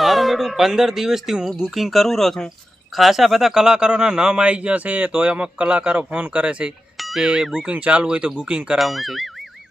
મારું બેટું પંદર દિવસથી હું બુકિંગ કરું રહ્યો છું. ખાસા બધા કલાકારોના નામ આવી ગયા છે તો અમુક કલાકારો ફોન કરે છે કે બુકિંગ ચાલુ હોય તો બુકિંગ કરાવવું છે.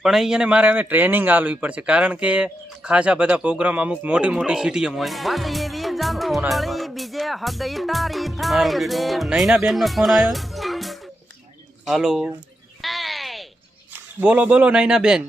પણ અહીંયાને મારે હવે ટ્રેનિંગ આલવી પડશે, કારણ કે ખાસા બધા પ્રોગ્રામ અમુક મોટી મોટી સિટીઓમાં હોય. ફોન આવ્યો નૈના બેનનો ફોન આવ્યો. હાલો બોલો બોલો નૈના બેન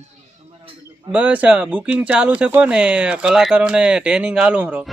બસ બુકિંગ ચાલુ છે કોને? કલાકારોને ટ્રેનિંગ આલું રહો.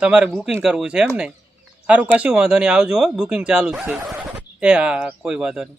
તમારે બુકિંગ કરવું છે એમ ને? સારું કશું વાંધો નહીં. આવજો હો, બુકિંગ ચાલુ જ છે. એ હા કોઈ વાંધો નહીં.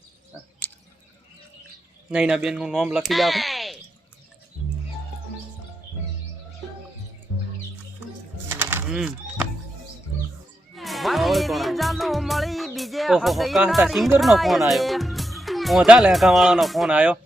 નૈના બેનનું નામ લખી લો આપણે. હમ. ઓહો કાહતા સિંગર નો ફોન આવ્યો. મોઢા લેખા વાળાનો ફોન આવ્યો.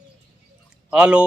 હાલો.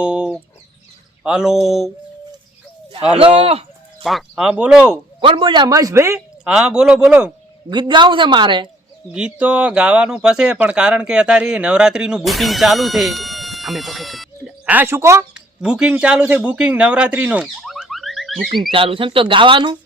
હાલો. હાલો. હા બોલો. કોણ બોલ્યા? મહેશભાઈ? હા બોલો બોલો. ગીત ગાવું છે મારે. ગીત તો ગાવાનું પશે પણ કારણ કે અત્યારે નવરાત્રીનું બુકિંગ ચાલુ છે. અમે હા શું કહો? બુકિંગ ચાલુ છે બુકિંગ નવરાત્રીનું. બુકિંગ ચાલુ છે તો ગાવાનું?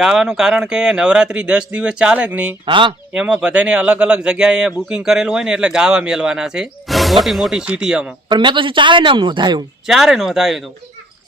ગાવાનું કારણ કે નવરાત્રી દસ દિવસ ચાલે કે નહીં? હા. એમાં બધાને અલગ અલગ જગ્યાએ બુકિંગ કરેલું હોય ને એટલે ગાવા મેલવાના છે. મોટી મોટી સિટીઓમાં પણ મેં તો ચારે નામ નોંધાયું? ચારે નોંધાયું હતું.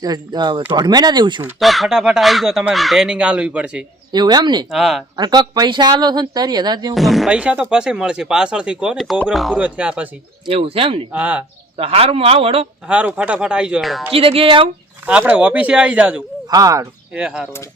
દોઢ દેવું છું. તો ફટાફટ આવી જાઓ તમારે ટ્રેનિંગ આલવી પડશે. એવું એમ ને? હા. અને કક પૈસા આલો છે ને તારી હજાર દેવું પૈસા તો પછી મળશે પાછળથી કહો ને પ્રોગ્રામ પૂરો થયા પછી. એવું છે એમ ને? હા. તો હારું હું આવું હડો. સારું ફટાફટ આવી જાઓ હેડો. કઈ જગ્યાએ આવું? આપણે ઓફિસે આવી જાજો. હારું. એ સારું હડો.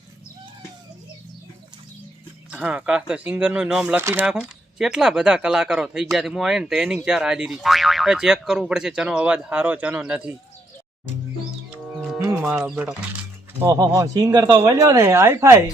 હા કાં તો સિંગરનું નામ લખી નાખું. કેટલા બધા કલાકારો થઈ ગયા છે. હું આવીને ટ્રેનિંગ ચાર આલી રહી ચેક કરવું પડશે ચનો અવાજ સારો ચનો નથી. હમ મારો બેટો ઓહો હો સિંગર તો વળ્યો ને હાઈ ફાઈ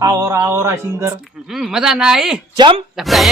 આવરા આવરા સિંગર હમ, મજા ના આવી ચમ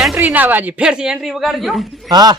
એન્ટ્રી ના વાજી ફેરથી એન્ટ્રી વગાડજો હા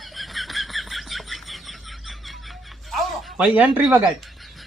ભાઈ એન્ટ્રી વગાડ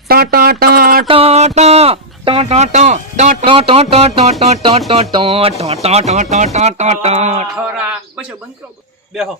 ટા ટા ટા ટા ટા. ટો ટા ટા. ટા ટા ટા ટા ટા ટા ટા ટા ટા. ટા ટા ટા ટા ટા ટા ટા. ઠોરા. બસ બંધ કરો. બેહો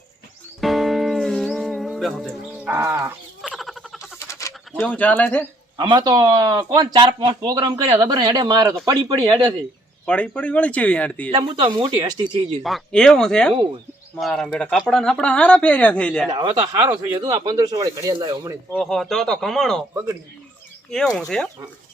બેહો બેહો આ. કેવું ચાલે છે? આમાં તો કોણ ચાર પાંચ પ્રોગ્રામ કર્યા ખબર ને હેડે મારે તો પડી પડી હેડે છે. પડી પડી વળી ચેવી હેડતી એટલે હું તો મોટી હસ્તી થઈ ગઈ એવું છે મારા બેટા કપડા ને આપડા હારા પહેર્યા થઈ લ્યા. હવે તો હારો થઈ જતું આ પંદરસો વાળી ઘડિયાળ લાવ્યો હમણાં. ઓહો તો તો કમાણો. બગડી એવું છે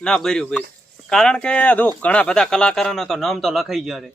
ના બર્યું ભાઈ કારણ કે જો ઘણા બધા કલાકારોનો તો નામ તો લખાઈ ગયા છે.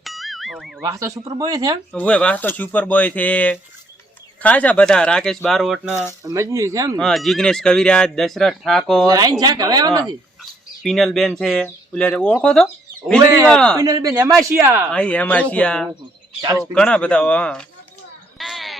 વાહ તો સુપર બોય છે એમ. વાહ તો સુપર બોય છે. ખાસા બધા? રાકેશ બારોટ ને મજનુ છે એમ? હા જિગ્નેશ કવિરાજ દશરથ ઠાકોર. આઈને જા ઘરે આવ્યો નથી? પિનલ બેન છે. ઓલે ઓળખો તો? પિનલ બેન હેમાશિયા. આઈ. ચાલીસ ઘણા બધા હા.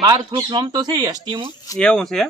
મારું થોડુંક નામ તો છે હસ્તીમાં એવું છે?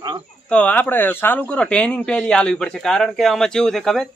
તો આપણે ચાલુ કરો ટ્રેનિંગ પહેલી આલવી પડશે. કારણ કે આમાં કેવું છે ખબર?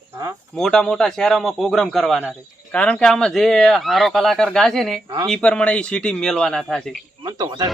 મોટા મોટા શહેરોમાં પ્રોગ્રામ કરવાના છે. કારણ કે આમાં જે હારો કલાકાર ગાશે ને એ ઈ પ્રમાણે એ સિટી મેલવાના થશે. મને તો વધારે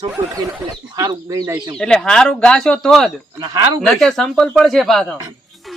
સંપલ થઈને હારું ગઈ નાય છે એટલે હારું ગાશો તો જ. અને હારું ન કે સંપલ પડશે પાછો.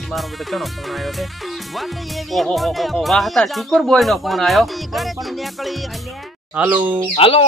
મારો બધો ચનો ફોન આવ્યો છે. ઓહો હો હો હો વાહતા સુપર બોય નો ફોન આવ્યો. હાલો. હાલો.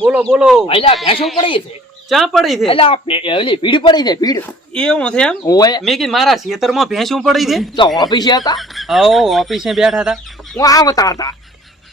બોલો બોલો. અલ્યા ભેંસો પડી છે. ચા પડી છે? અલ્યા ઓલી ભીડ પડી છે ભીડ. એવું છે એમ? ઓય. મેં કીધું મારા ખેતરમાં ભેંસું પડી છે? તો ઓફિસે હતા? આવો ઓફિસે બેઠા હતા. હું આવતા હતા.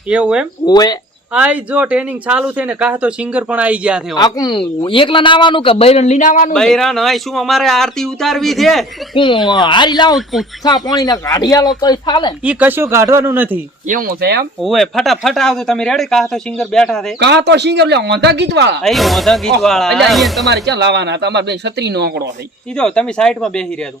એવું એમ? ઓય. આઈ જો ટ્રેનિંગ ચાલુ થઈ ને કાં તો સિંગર પણ આવી ગયા છે આ એકલા નાવાનું કે બૈરન લઈને આવવાનું? બૈરાન આઈ શું અમારે આરતી ઉતારવી છે? કું હારી લાવું પૂછા પાણી ના કાઢિયાલો તો ચાલે ઈ કશું કાઢવાનું નથી. એવું છે એમ? ઓય ફટાફટ આવજો તમે રેડી કાહ તો સિંગર બેઠા છે? કાં તો સિંગર લે ઓંધા ગીત વાળા આઈ મોઢા ગીત એટલે વાળા અહીંયા તમારે ક્યાં લાવવાના તમારે બે છત્રી નો આંકડો છે. ઈ જો તમે સાઈડમાં બેસી રહ્યા છો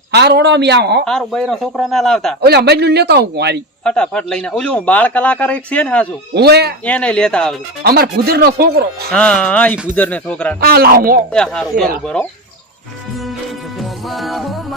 હાર ઓડો મી આવો સારું બૈરો છોકરા ના લાવતા. ઓલા મજનુ લેતા હું હારી. ફટાફટ લઈને ઓલું બાળ કલાકાર એક છે ને હાસુ ઓય. એને લેતા આવજો. અમાર ભૂદર નો છોકરો. હા હા ઈ ભૂદર ને છોકરા આ લાવો. એ હારું બરોબર હો.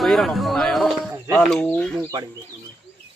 બૈરાનો ફોન આયો. હો. હાલો.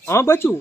હા બચું.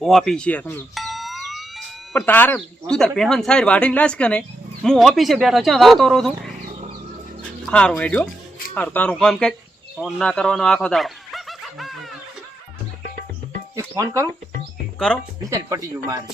ઓફિસ છે તું પણ તારે તું તાર પહેન સાઈડ વાઢીને લાશ કે નહીં? હું ઓફિસે બેઠો છે રાતો રહું છું સારું એડ્યો સારું તારું કામ કઈ ફોન ના કરવાનો આખો દાડો. એક ફોન કરું. કરો. વિચાર પટી ગયું મારે.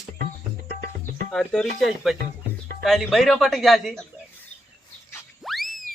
આ તો રિચાર્જ બચ્યું કાલી બૈરો પટી જાય છે.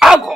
આખો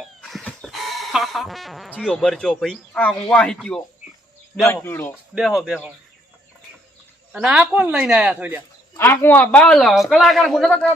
ચિયો બરચો ભાઈ. આ વાહિતીઓ બેહો. બેહો બેહો. અને આ કોણ લઈને આયા થોડ્યા લ્યા? આ કોણ બાલ કલાકાર કોણ નતો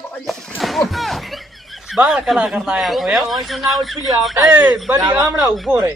બાર છો એ હમણાં રહે.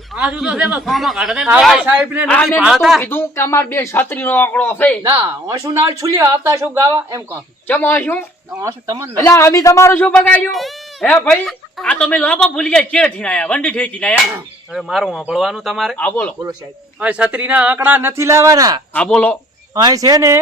આવા સાહેબ ને. આ નથી મેં નતું ભાળતા કીધું કે અમાર બે છત્રીનો આંકડો છે. ના હું શું નાળ છુલ્યો આપતા ગાવા? એમ કહું ચમ હશું હું શું એટલે અમે તમારું શું બગાડ્યું? હે ભાઈ? આ તો મેં લાપા ભૂલી જાય ચેડથી આયા? વંડી ઠેકી આયા. હવે મારું સાંભળવાનું તમારે? આ બોલો. બોલો સાહેબ. આ છત્રી ના આંકડા નથી લાવવાના. આ બોલો. અહીં છે ને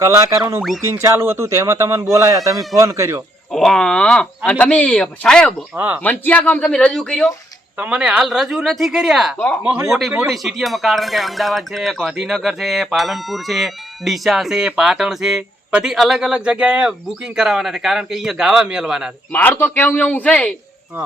કલાકારોનું બુકિંગ ચાલુ હતું તેમાં તમને બોલાયા તમે ફોન કર્યો. અને તમે સાહેબ મંચિયા કામ તમે રજૂ કર્યો? તમને હાલ રજૂ નથી કર્યા. મોટી મોટી સિટીઓમાં કારણ કે અમદાવાદ છે ગાંધીનગર છે પાલનપુર છે ડીસા છે પાટણ છે. બધી અલગ અલગ જગ્યાએ બુકિંગ કરાવવાના છે કારણ કે અહીંયા ગાવા મેલવાના છે. મારું તો કેવું એવું છે.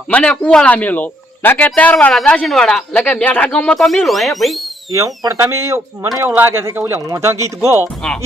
મને કુવાળા મેલો. ના કે તારવાળા દાસીન વાળા લગે મેઠા ગામમાં તો મેલો હે ભાઈ. એવું? પણ તમે મને એવું લાગે છે કે ઓલા ઓંધા ગીત ગો.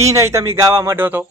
ઈ નહીં તમે ગાવા માંડો તો.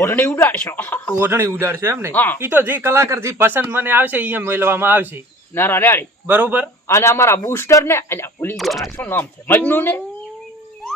ઓઢણી ઉડાડશો. ઓઢણી ઉડાડશો એમ નહીં? ઈ તો જે કલાકાર જે પસંદ મને આવશે ઈ એમ મેળવામાં આવશે. નારા રેડી. બરોબર? અને અમારા બૂસ્ટર ને અલ્યા ભૂલી ગયો આ શું નામ છે? મજનુ ને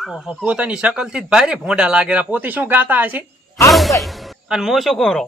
ઓહો, પોતાની શકલથી ભારે ભોંડા લાગેલા. પોતે શું ગાતા હશે? હારું ભાઈ. અને મોશો કોરો.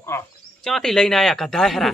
ક્યાંથી લઈને આયા કધા હેરા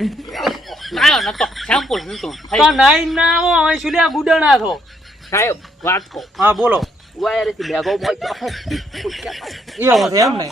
આયો નતો સેમ્પલ નતો. તો નાઈ ના આવો અહીં શું ગુડણા છો? સાહેબ વાત કો હા બોલો. વાયરથી બેગો મોય એવું છે એમ ને?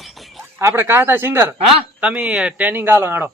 આપણે કાતા સિંગર? હા? તમે ટ્રેનિંગ આલો આડો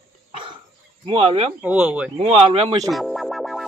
હું આલું એમ? ઓવે ઓવે. હું આલું એમ શું?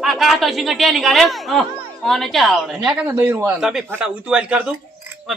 આ કાતા તો સિંગર ટેની ગાલે ઓને ચા આવડે? ને કાને બૈરું આલે? તમે ફટા ઉતવાલ કર દો.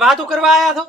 વાતો કરવા આયા છો.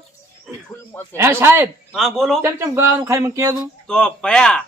હે સાહેબ? હા બોલો. કેમ કેમ ગાવાનું ખાઈ મને દઉં તો ભયા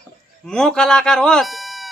મુ કલાકાર હોત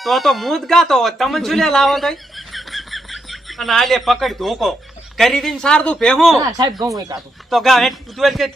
તો તો હું જ ગાતો હોત. તમે શું લે લાવો તઈ? અને આલે લે પકડ ધોકો. કરી દઈને સારદું ભેહું. સાહેબ ગઉં એક આતું તો ગા ઉતવાલ કે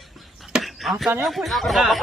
તને કોઈ હા.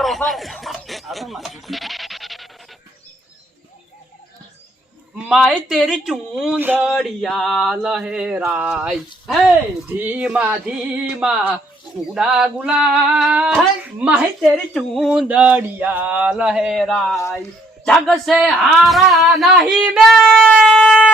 માય તેરી ચૂંદડિયા લહેરાય હે ધીમા ધીમા ઉડા ગુલાલ માય તેરી ચૂંદડિયા લહેરાય જગ સે હારા નહીં મેં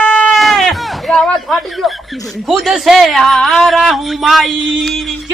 खुद से आ रहा हूँ माई।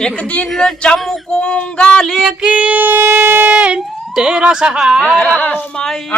एक दिन चमकूँगा लेकिन तेरा सहारा माई।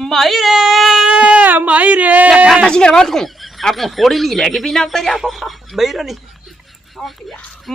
माई रे माई रे आपको थोड़ी नहीं लेके भी ना तेरे आपको बैरा नहीं।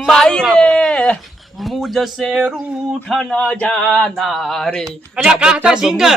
माई रे मुझसे रूठ ना जाना रे। अच्छा कहा था सिंगर?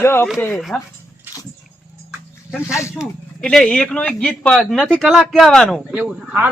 तुम साहब छू એટલે એકનું એક ગીત નથી કલાક કહેવાનું.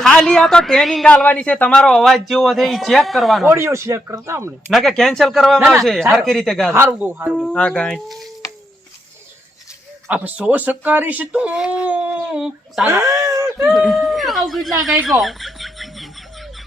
ખાલી આ તો ટ્રેનિંગ આલવાની છે તમારો અવાજ જેવો છે એ ચેક કરવાનો. ઓડિયો ચેક કરતા અમને. ના કે કેન્સલ કરવામાં આવશે સારું. રીતે ગા હારું ગો હારું. હા ગાય. અફસોસ કરીશ તું. તારા આવું કેટલા કઈ કહો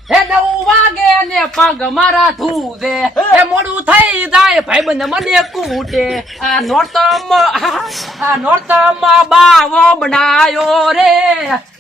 હે નવ વાગે ને પગ મારા ધૂજે એ મોડું થઈ જાય ભાઈ બંધ મને કૂટે. આ નોરતમ આ નોરતમ બાવો બનાયો રે.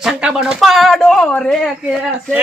શંકા બનો પાડો રે કે છે.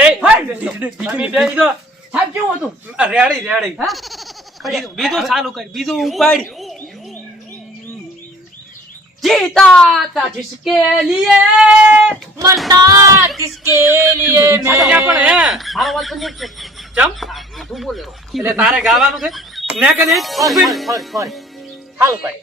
તમે બેસી જાઓ. સાહેબ કેવું હતું? Ready ready. બીજું ચાલુ કરી બીજું ઉપાડ જીતા તા जिसके लिए મરતા કિસકે લીએ અલ્યા પણ હે મારો વાત સમજ છે ચમ તું બોલે એટલે તારે ગાવાનું છે ને કે નહીં? ફરી ફરી ફરી ચાલુ કરે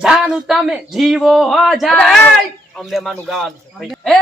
જાનું તમે જીવો હો જાઓ અંબે માનું ગાવાનું છે એ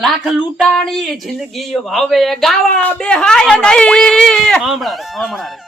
લાખ લૂંટાણી જિંદગી હવે ગાવા બેહાય નહીં હમણાં રે, હમણાં રે.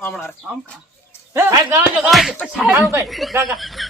હમણાં રે. આમ કા?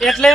એટલે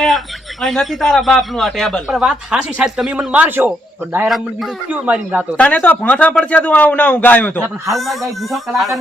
અહીં નથી તારા બાપનું આ ટેબલ. પણ વાત હાસી સાહેબ તમે મને મારશો. તો ડાયરા મને બીજું કયો મારીને ગાતો તને તો ભોંઠા પડશે તું આવું ના હું ગાયું તો. પણ હાલ ના ગાય પૂછો આ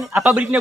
ને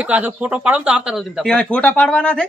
એક આધો ફોટો પાડો તો આવતા રહો ત્યાં ફોટા પાડવાના છે?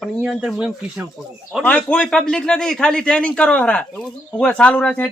પણ અહીંયા અંદર હું એમ કિસ્સા પૂછું કોઈ પબ્લિક નથી ખાલી ટ્રેનિંગ કરો હરા. હું ચાલુ રહેશે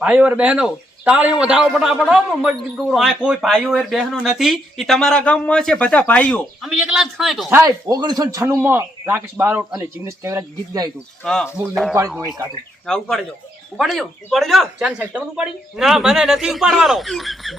ભાઈઓ અને બહેનો તાળીઓ વધારો ફટાફટ મજદૂરો અહીં કોઈ ભાઈઓ એ બહેનો નથી એ તમારા ગામમાં છે બધા ભાઈઓ. અમે એકલા જ થાય તો. સાહેબ ઓગણીસો છન્નું માં રાકેશ બારોટ અને જિગ્નેશ કેવરાજ ગીત ગાય તું હા. ઉપાડી દઉં એક આધું હા, ઉપાડજો ઉપાડી દઉં ઉપાડજો ચાલ સાહેબ તમે ઉપાડી ના મને નથી ઉપાડવાનો.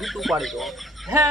ગીત ઉપાડી દો. હે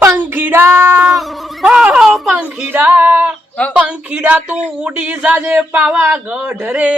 પંખીડા. હો પંખીડા. પંખીડા તું ઉડી જાજે પાવાગઢ રે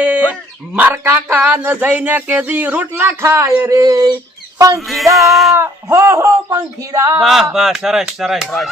માર કાકા ન જઈને કેદી રોટલા ખાય રે. પંખીડા. હો હો પંખીડા. વાહ વાહ સરસ સરસ સરસ.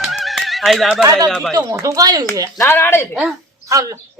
આઈ જા બાઈ આઈ જા બાઈ મોઢું ગાયું છે. ના રાડે છે. હે?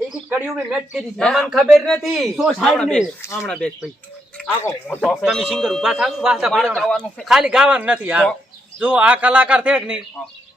એક એક કડીઓ મેં મેચ કરી છે. તમને ખબર નથી. તો સાહેબ હમણાં ને. બેસ, બેસ ભાઈ. આખો મોટો તમે સિંગર ઊભા થાવ. વાહ તા ખાલી ગાવાનું નથી યાર. જો આ કલાકાર છે કે નહીં?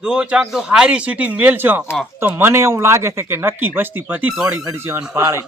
જો ચાક જો હારી સિટી મેલ છે હા. તો મને એવું લાગે છે કે નક્કી વસ્તી બધી તોડી હડી છે અને પાળે.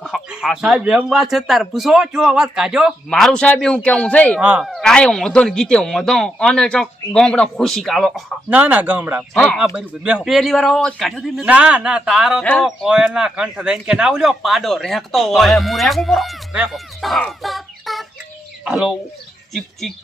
સાહેબ. એમ વાત છે તાર પૂછો જો વાત કાજો મારું સાહેબ હું કેવું છે? હા. કાય વાંધો ને ગીતે વાંધો અને ચોક ગામડા ખુશી કાલો ના ના ગામડા. આ બરોબર બેહો. પેલી વાર આવો કાઢ્યો થી ના ના તારો તો હે? કોયલના કંઠ દઈને કે ના ઉલ્યો પાડો રેખતો હોય. હું રેકું પડો રેખો. હાલો ચીક ચીક.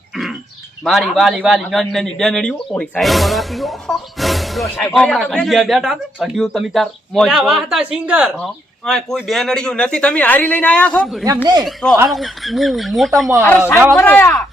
મારી વાલી વાલી નાની નાની બેનડીઓ ઓય સાહેબ બનાતી હો હમણાં ઘડિયા બેઠા ને ઘડિયું તમે તાર મોજ ના વાહતા સિંગર? હા. કોઈ બેનડિયું નથી. તમે હારી લઈને આયા છો? એમ ને? તો હું સાહેબ ગાવા. ભરાયા.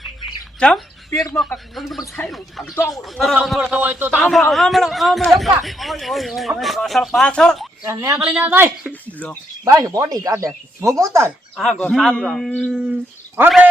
ચમ? પેટમાં કાંઈક ગડબડ થાય ને. તો હોય તો આમળો. આમળો આમળો પાછળ પાછળ. નીકળી ના જાય. બાય બોડી કાઢે મોગો તાર હા ગો ચાલુ અરે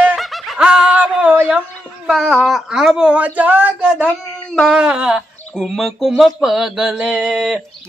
આવો અંબા, આવો જગદંબા. કુમ કુમ પગલે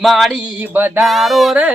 માડી બધારો રે.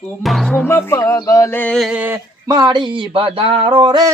કુમ કુમ પગલે માડી બધારો રે.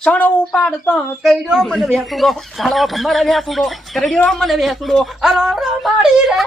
સણ ઉપાડતો કઈડ્યો મને વેસુડો ચાલો મને વેસુડો કરડ્યો મને વેસુડો અરો મારી રે.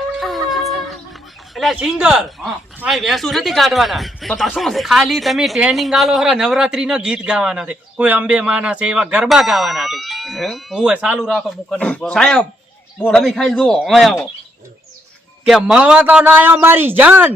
એટલે સિંગર આ વેસુ નથી કાઢવાના. તો તાર શું? છે ખાલી તમે ટ્રેનિંગ આલો હરા નવરાત્રી નો ગીત ગાવાના છે. કોઈ અંબે માના છે એવા ગરબા ગાવાના છે. હું? ચાલુ રાખો મુકન સાહેબ તમે ખાઈ જુઓ અહીં આવો. કે મળવા તો ના આવ્યો મારી જાન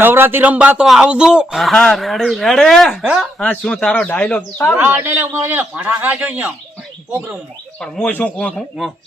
નવરાત્રી રમવા તો આવજો. હા રેડી રેડી હા? શું તારો ડાયલોગ ખાજો અહીંયા. પ્રોગ્રામમાં. પણ હું શું કહું છું?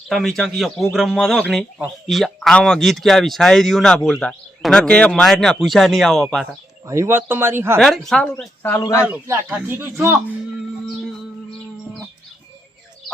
તમે ચંકી પ્રોગ્રામમાં દો કે નહીં? ઈ આવા ગીત કે આવી શાયરીઓ ના બોલતા. ન કે માર ના પૂછા નહીં આવો પાછા. અહીં વાત તો મારી હા રેડી ચાલુ રાખ ચાલુ રાખ એટલે આ ઠઠી ગયું શું?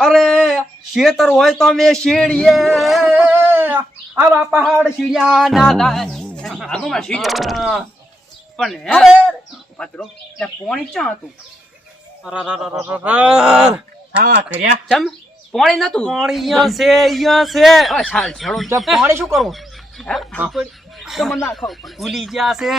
અરે શેતર હોય તો મેં શેડીએ આવા પહાડ શીડ્યા ના થાય. આગોમાં પણ હે પત્રો પોણી ચા હતું. હા કર્યા? ચમ પોણી નતું? પાણી અહીંયા છે અહીંયા છે. આ છાલ છેડો તે પોણી શું કરું હે? તો મને ભૂલી ગયા છે.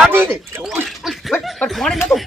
આડી દે પણ. પોણી નતું.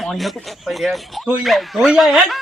પોણી નતું. ધોઈ આય ધોઈ આય હેડ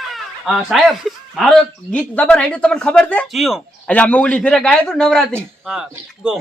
સાહેબ મારો ગીત દબર આઈડ્યું તમને ખબર છે? ચિયો આજે અમે ઓલી ફેરે ગાયું હતું નવરાત્રી. હા ગો.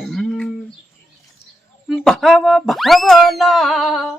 ભાવ ભાવના.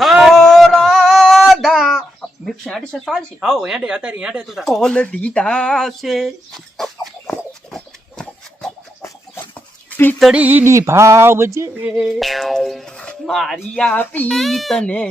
હા. ઓ રાધા. મિક્સ આડી છે ચાલશે આવો હેડે અત્યારે હેડે તું. કોલ દીધા છે. પિતળીની ભાવજે મારી આ પીતને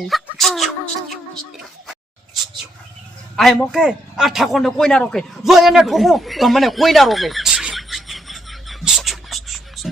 આય મોકે આ ઠાકોરને કોઈ ના રોકે. જો એને ઠોકો તો મને કોઈ ના રોકે.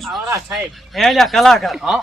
આવરા સાહેબ. હેડ્યા કલાકાર હા.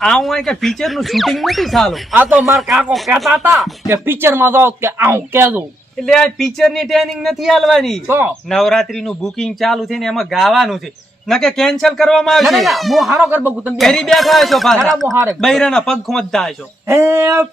આ હું અહીં કે પિક્ચરનું શૂટિંગ નથી ચાલુ. આ તો માર કાકો કહેતા હતા કે પિક્ચરમાં જાઓ કે આવું દઉં. એટલે આ પિક્ચરની ટ્રેનિંગ નથી હાલવાની. તો નવરાત્રી નું બુકિંગ ચાલુ છે ને એમાં ગાવાનું છે. નકે કેન્સલ કરવામાં આવ્યો ના, ના, હું હારો કર બગુ તમે ઘરી બેઠા છો ખરા, પાછા. હું હારે બૈરાના પગ ખમદતા હશો. હે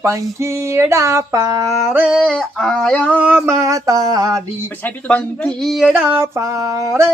પંખીડા પારે આયા માતાજી. પંખીડા પારે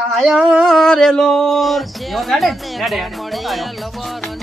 આયા રે લોર.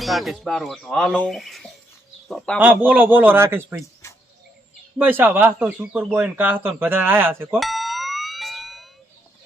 રાકેશ બારોટો હાલો. હા બોલો બોલો રાકેશભાઈ બસ આ તો સુપર બોય ને કાહતો ને બધા આયા છે કો.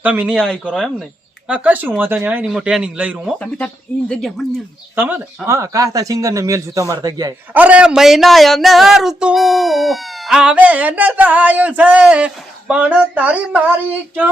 તમે નહીં આઈ કરો એમ ને? આ કશું વાંધો નહીં આની હું ટ્રેનિંગ લઈ રહ્યું હો. તમે તાર જગ્યા મને. તમે ને હા. કાહતા સિંગર ને મેલશું તમારી જગ્યાએ. અરે મહિના અને ઋતુ આવે ને જાય છે પણ તારી મારી ચો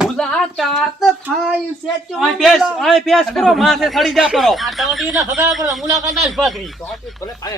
મુલાકાત થાય છે આય પેસ આય પેસ કરો માથે સડી જા કરો. આ તવડીના ભગા પર મુલાકાત આજ ભાગરી.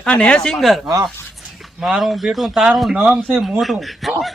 અને હે સિંગર હા. મારું બેટું તારું નામ છે મોટું.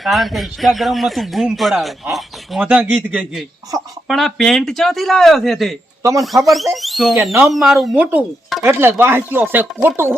કારણ કે ઇન્સ્ટાગ્રામમાં તું બૂમ પડાવે. મોટા ગીત ગઈ ગઈ. પણ આ પેન્ટ ક્યાંથી લાવ્યો છે તે? તમને ખબર છે કે નામ મારું મોટું એટલે વાહક્યો છે ખોટું.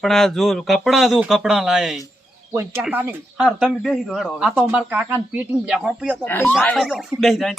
પણ આ જો કપડા જો કપડા લાયા કોઈ કહેતા નહીં. હાર તમે બેસી દો હેડો આ તો અમારા કાકાને ને દેખો પીયો તો બેસી જાય બેસી જાય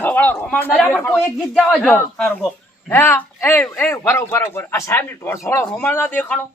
ઢોસવાળો રોમાલ ના અરે પણ કોઈ એક ગીત ગાવા જો. હાર ગો. હે એ એ બરો બરો આ સાહેબની ઢોસવાળો રોમાલ ના દેખાણો.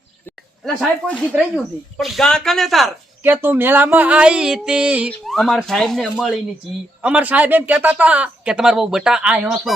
એટલે સાહેબ કોઈ ગીત રહી ગયું પણ ગા કને તાર? કે તું મેળામાં આવી હતી? અમાર સાહેબ ને મળી નથી અમાર સાહેબ એમ કહેતા હતા કે તમાર બહુ બટા આયો તો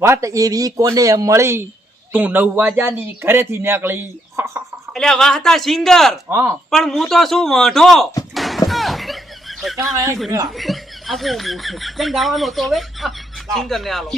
વાત એવી કોને મળી? તું નવ વાગ્યાની ઘરેથી નીકળી. એટલે વાહતા સિંગર. હા. પણ હું તો શું વાંઢો? ગાવાનો તો હવે? સિંગર ને આલો.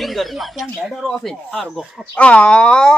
સિંગર. કેમ હેડરો હશે? હારું ગો. આ.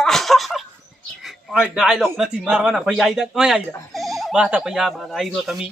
ઓય ડાયલોગ નથી મારવાના ભાઈ આઈ જા આઈ જા. બાતા ભાઈ આ બાદ આઈ દો તમે.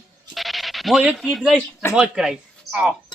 મો એક ગીત ગાઈશ મોજ કરાઈશ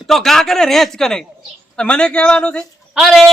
તો ગા કરે રેચ કરે. મને કહેવાનું છે? અરે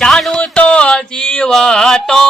ચાલુ તો જીવ તો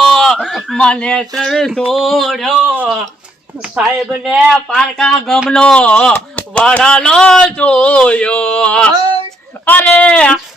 મને તમે છોડ્યો સાહેબ ને પારકા ગમનો વડાલો જોયો. અરે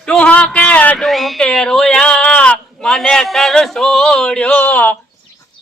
ટુહાકે ટુહકે રોયા મને તર છોડ્યો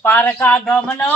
પારકા ગમનો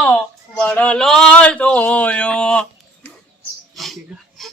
વડલો જોયો.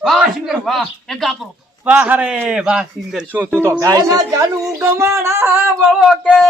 વાહ સિંગર વાહ. એ ગાપરો. વાહ રે વાહ સિંગર શું તું તો ગાય છે? જાલુ ગમણા વળો કે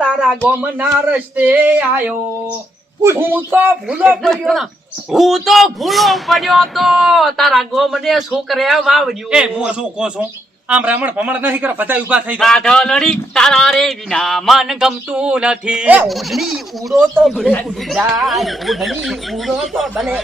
તારા ગોમના રસ્તે આયો. હું તો ભૂલો પડ્યો. હું તો ભૂલો પડ્યો તો તારા ગોમને છોકરે વાવડ્યું? એ હું શું કહું છું? આમ રમણ ભમણ નહીં કરો બધા ઊભા થઈ જાય ગાધલડી તારા રે વિના મન ગમતું નથી. એ ઓઢણી ઉડો તો જાય ઓઢણી ઉડો તો બને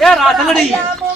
એ રાતલડી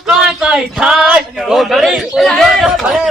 કાય કાંઈ થાય રોધડી ઉડો તો ભલે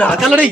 રાતલડી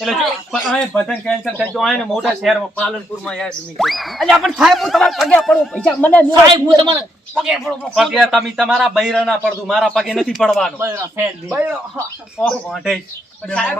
એટલે જો આ ભજન કેન્સલ કરી દો આને મોટા શહેરમાં પાલનપુરમાં યાર જમી. અલ્યા પણ સાહેબ હું તમારા પગે પડું પૈસા મને. સાહેબ હું તમારા પગે પડું પગે તમે તમારા બૈરા ના પડતું મારા પગે નથી પડવાનું બૈરા ફેર દે. ભાઈ, ઓહ વાંઢે સાહેબ.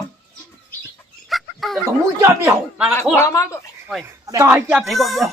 તો હું ક્યાં બેહું? મારા ખોળામાં તો. ઓય, કાંઈ ક્યાં ભેગો બેહો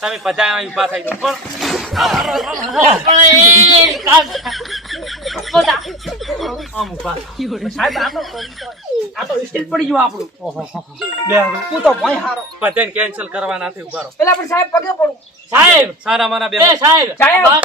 તમે બધા અહીં ઊભા થઈ જાઓ કેન્સલ કરવાના સાહેબ. સાહેબ સારા મારા બે સાહેબ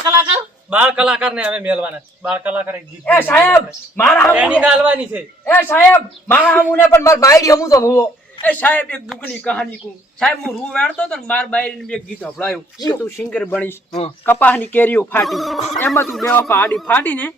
કલાકાર બાળ કલાકાર ને હવે મેલવાના. બાળ કલાકાર એ સાહેબ, મારા ગાલવાની છે એ સાહેબ, મારા હમુને પણ મારી બાયડી હમું તો રૂવો. એ સાહેબ, એક દુઃખની કહાની કું સાહેબ, હું રૂ વેણતો તો ને માર મેં એક ગીત સંભળાયું. કે તું સિંગર બનીશ. કપાસની કેરીઓ ફાટી. એમાં તું બેવા આડી ફાટી ને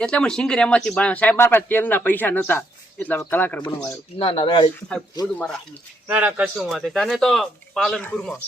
એટલે મને સિંગર એમાંથી બનાવ્યો. સાહેબ મારા પાસે તેલના પૈસા નતા. એટલે હવે કલાકાર બનવા આવ્યો ના ના રેડી. સાહેબ ખોદું મારા ના ના કશું વાંધો તને તો પાલનપુરમાં.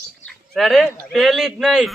તારે પેલી જ નહીં.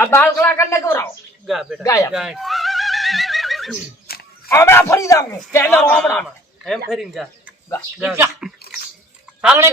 આ બાળ કલાકારને કવરાવો. ગા બેટા. ગાયા. હમણાં ફરી જાઉં કેમેરો હમણાં. એમ ફરીને જા. ગા. જા. ગમે.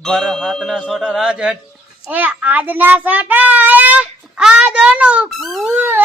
બર હાથના સોટા રાજ. એ આજના આદોનું ફૂલ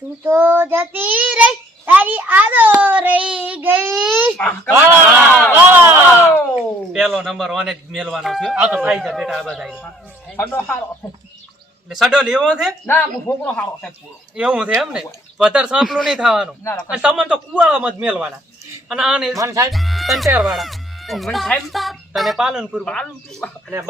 તું તો જતી રહી તારી આદો રહી ગઈ. પેલો નંબર ઓને જ મેલવાનો છે આ તો ભાઈ જા બેટા આ બધા. ઠંડો હારો. એટલે સડો લેવો છે? ના હું છોકરો હારો છે પૂરો. એવું છે એમ ને? વધારે સાંપલું નહીં થવાનું. અને તમને તો કુવાળામાં જ મેલવાના. અને આને મન સાહેબ તંટેર વાળા મન સાહેબ તને પાલનપુર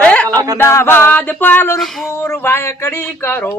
એ અમદાવાદ પાલનપુર વાયકડી કરો.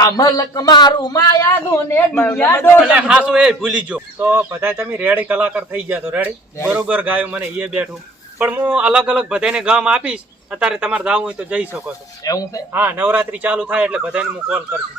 આ મલક મારું માયા ગોને દુનિયા એટલે ડોલા હાસુ એ ભૂલી જો તો બધા તમે રેડી કલાકાર થઈ ગયા તો રેડી બરોબર ગાયો મને એ બેઠું. પણ હું અલગ અલગ બધાને ગામ આપીશ. અત્યારે તમારે જવું હોય તો જઈ શકો છો. એવું છે? હા નવરાત્રી ચાલુ થાય એટલે બધાને હું કોલ કરશું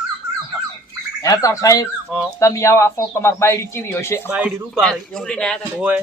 હે તાર સાહેબ તમે આવો છો તમાર બાયડી ચીવી હશે બાયડી રૂપાળી. ચૂડીને આયા હતા. હોય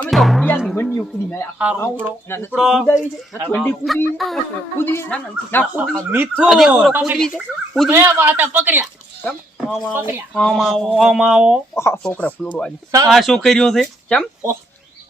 અમે તો કુડિયાની હારું ઉપડો ઉપડો. કૂદાવી છે? કૂદી? કૂદી? ના, કૂદી. મીઠું. વાતા પકડ્યા. કેમ? પકડ્યા. આમ આવો આમ આવો. આહા, છોકરા ફૂલડવાની. આ શું કર્યું છે? કેમ?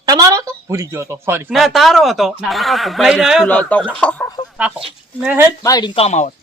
તમારો તો ભૂલી ગયો તો. સોરી ના તારો હતો. ના, બાયડી આવ્યો તો. મેં હેડ કામ આવત.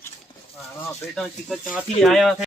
બેટા શિખર ત્યાંથી આયા